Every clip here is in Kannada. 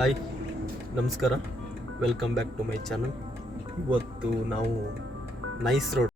ಹಾಯ್ ನಮಸ್ಕಾರ. Welcome back to my channel ಇವತ್ತು ನಾವು ನೈಸ್ ರೋಡ್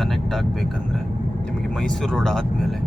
ಕನೆಕ್ಟ್ ಆಗಬೇಕಂದ್ರೆ ನಿಮಗೆ ಮೈಸೂರು ರೋಡ್ ಆದಮೇಲೆ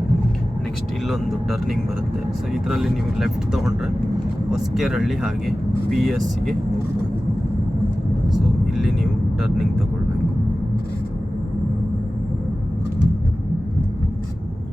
ನೆಕ್ಸ್ಟ್ ಇಲ್ಲೊಂದು ಟರ್ನಿಂಗ್ ಬರುತ್ತೆ. ಸೊ ಇದರಲ್ಲಿ ನೀವು ಲೆಫ್ಟ್ ತೊಗೊಂಡ್ರೆ ಹೊಸ್ಕೇರಳ್ಳಿ ಹಾಗೆ ಪಿ ಎಸ್ಗೆ ಸಿಗೆ ಹೋಗ್ಬೋದು. ಸೊ ಇಲ್ಲಿ ನೀವು ಟರ್ನಿಂಗ್ ತಗೊಳ್ಬೇಕು.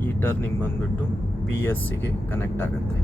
ಈ ಟರ್ನಿಂಗ್ ಬಂದ್ಬಿಟ್ಟು ಪಿ ಎಸ್ಸಿಗೆ ಕನೆಕ್ಟ್ ಆಗುತ್ತೆ.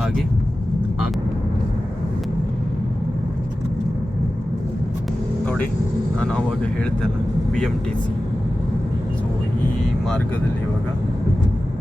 ಹಾಗೆ ನೋಡಿ, ನಾನು ಆವಾಗ ಹೇಳ್ತೆ ಅಲ್ಲ B M T C so ಈ ಮಾರ್ಗದಲ್ಲಿ ಇವಾಗ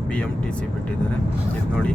ಬಿ ಎಂ ಟಿ ಸಿ ಬಿಟ್ಟಿದ್ದಾರೆ. ಇದು ನೋಡಿ,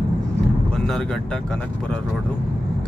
ಬನ್ನರ್ಘಟ್ಟ ಕನಕ್ಪುರ ರೋಡು,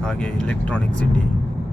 ಹಾಗೆ ಎಲೆಕ್ಟ್ರಾನಿಕ್ ಸಿಟಿ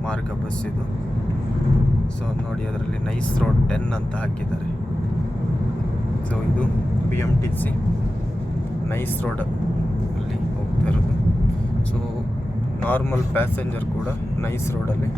ಮಾರ್ಗ ಬಸ್ ಇದು. ಸೊ ನೋಡಿ ಅದರಲ್ಲಿ ನೈಸ್ ರೋಡ್ ಟೆನ್ ಅಂತ ಹಾಕಿದ್ದಾರೆ. ಸೊ ಇದು B M T C nice road ಅಲ್ಲಿ ಹೋಗ್ತಾ ಇರೋದು. ಸೊ ನಾರ್ಮಲ್ ಪ್ಯಾಸೆಂಜರ್ ಕೂಡ ನೈಸ್ ರೋಡಲ್ಲಿ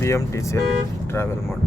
ಬಿ ಎಂ ಟಿ ಸಿಯಲ್ಲಿ ಟ್ರಾವೆಲ್ ಮಾಡಿ.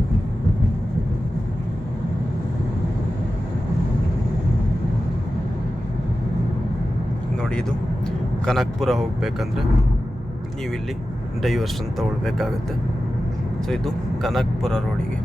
ನೋಡಿ ಇದು ಕನಕ್ಪುರ ಹೋಗಬೇಕಂದ್ರೆ ನೀವಿಲ್ಲಿ ಡೈವರ್ಷನ್ ತಗೊಳ್ಬೇಕಾಗತ್ತೆ. ಸೊ ಇದು ಕನಕ್ಪುರ ರೋಡಿಗೆ.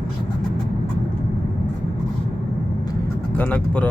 ಕನಕ್ಪುರ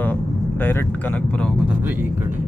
ಡೈರೆಕ್ಟ್ ಕನಕ್ಪುರ ಹೋಗೋದಾದ್ರೆ ಈ ಕಡೆ.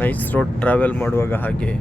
ನೈಸ್ ರೋಡ್ ಟ್ರಾವೆಲ್ ಮಾಡುವಾಗ ಹಾಗೆ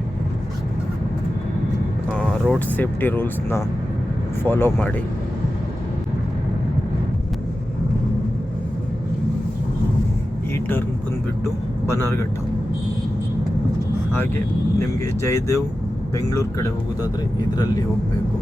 ರೋಡ್ ಸೇಫ್ಟಿ ರೂಲ್ಸ್ನ ಫಾಲೋ ಮಾಡಿ. ಈ ಟರ್ನ್ ಬಂದ್ಬಿಟ್ಟು ಬನಾರ್ಘಟ್ಟ. ಹಾಗೆ ನಿಮಗೆ ಜಯದೇವ್ ಬೆಂಗಳೂರು ಕಡೆ ಹೋಗೋದಾದರೆ ಇದರಲ್ಲಿ ಹೋಗಬೇಕು.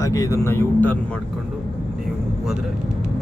ಹಾಗೆ ಇದನ್ನು ಯೂ ಟರ್ನ್ ಮಾಡಿಕೊಂಡು ನೀವು ಹೋದರೆ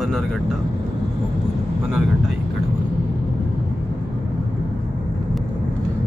ಬನ್ನಾರ್ಘಟ್ಟ ಹೋಗ್ಬೋದು. ಬನ್ನಾರ್ಘಟ್ಟ ಈ ಕಡೆ.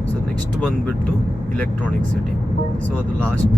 ಸೊ ನೆಕ್ಸ್ಟ್ ಬಂದುಬಿಟ್ಟು ಇಲೆಕ್ಟ್ರಾನಿಕ್ ಸಿಟಿ ಸೊ ಅದು ಲಾಸ್ಟ್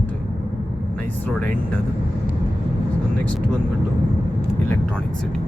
ನೈಸ್ ರೋಡ್ ಎಂಡ್ ಅದು. ಸೊ ನೆಕ್ಸ್ಟ್ ಬಂದುಬಿಟ್ಟು electronic city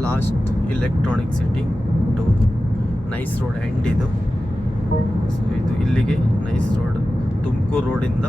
last electronic city to nice road end ಇದು. ಸೊ ಇದು ಇಲ್ಲಿಗೆ ನೈಸ್ ರೋಡ್ ತುಮಕೂರು ರೋಡಿಂದ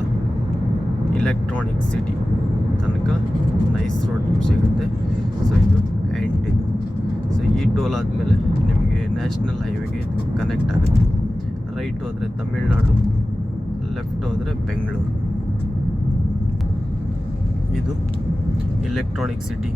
ಇಲೆಕ್ಟ್ರಾನಿಕ್ ಸಿಟಿ ತನಕ ನೈಸ್ ರೋಡ್ ಸಿಗುತ್ತೆ. ಸೊ ಇದು ಎಂಡ್ ಇದು. ಸೊ ಈ ಟೋಲ್ ಆದಮೇಲೆ ನಿಮಗೆ ನ್ಯಾಷನಲ್ ಹೈವೇಗೆ ಕನೆಕ್ಟ್ ಆಗುತ್ತೆ. ರೈಟ್ ಹೋದರೆ ತಮಿಳ್ನಾಡು ಲೆಫ್ಟ್ ಹೋದರೆ ಬೆಂಗಳೂರು. ಇದು ಇಲೆಕ್ಟ್ರಾನಿಕ್ ಸಿಟಿ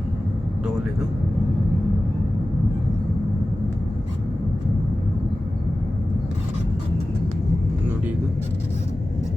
ಟೋಲ್ ಇದು ನೋಡಿ ಇದು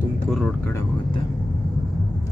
ತುಮಕೂರು ರೋಡ್ ಕಡೆ ಹೋಗುತ್ತೆ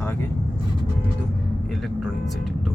ಹಾಗೆ ಇದು to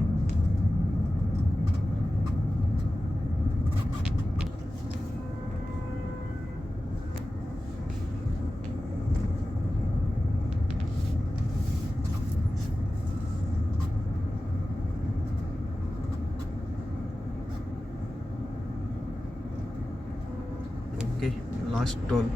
okay last toll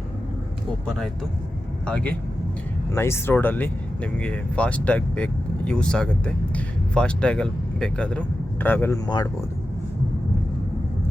open ಆಯಿತು. ಹಾಗೆ ನೈಸ್ ರೋಡಲ್ಲಿ ನಿಮಗೆ ಫಾಸ್ಟ್ ಟ್ಯಾಗ್ ಬೇಕು ಯೂಸ್ ಆಗುತ್ತೆ. ಫಾಸ್ಟ್ ಟ್ಯಾಗಲ್ಲಿ ಬೇಕಾದರೂ ಟ್ರಾವೆಲ್ ಮಾಡ್ಬೋದು.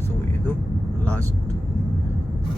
ಸೊ ಇದು ಲಾಸ್ಟ್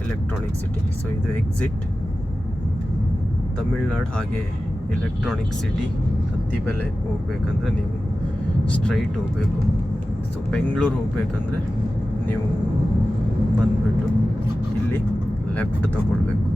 ಎಲೆಕ್ಟ್ರಾನಿಕ್ ಸಿಟಿ ಸೊ ಇದು ಎಕ್ಸಿಟ್ ತಮಿಳ್ನಾಡು ಹಾಗೆ ಎಲೆಕ್ಟ್ರಾನಿಕ್ ಸಿಟಿ ಹತ್ತಿ ಬೆಲೆ ಹೋಗ್ಬೇಕಂದ್ರೆ ನೀವು ಸ್ಟ್ರೈಟ್ ಹೋಗಬೇಕು. ಸೊ ಬೆಂಗಳೂರು ಹೋಗ್ಬೇಕಂದ್ರೆ ನೀವು ಬಂದ್ಬಿಟ್ಟು ಇಲ್ಲಿ ಲೆಫ್ಟ್ ತಗೊಳ್ಬೇಕು.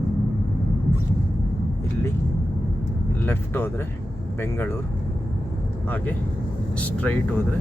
ಇಲ್ಲಿ ಲೆಫ್ಟ್ ಹೋದರೆ ಬೆಂಗಳೂರು, ಹಾಗೆ ಸ್ಟ್ರೈಟ್ ಹೋದರೆ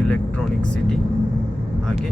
ಇಲೆಕ್ಟ್ರಾನಿಕ್ ಸಿಟಿ ಹಾಗೆ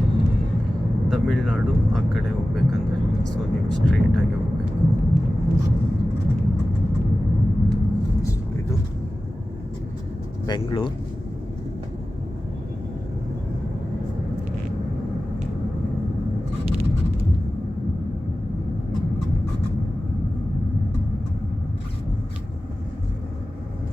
ತಮಿಳ್ನಾಡು ಆ ಕಡೆ ಹೋಗ್ಬೇಕಂದ್ರೆ ಸೊ ನೀವು ಸ್ಟ್ರೈಟ್ ಆಗಿ ಹೋಗ್ಬೇಕು. ಇದು ಬೆಂಗಳೂರು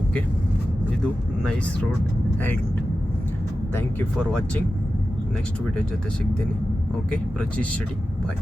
ಓಕೆ ಇದು nice road and thank you for watching next video ಜೊತೆ ಸಿಗ್ತೀನಿ. ಓಕೆ ಪ್ರಚೀಶ್ ಶೆಡಿ ಬಾಯ್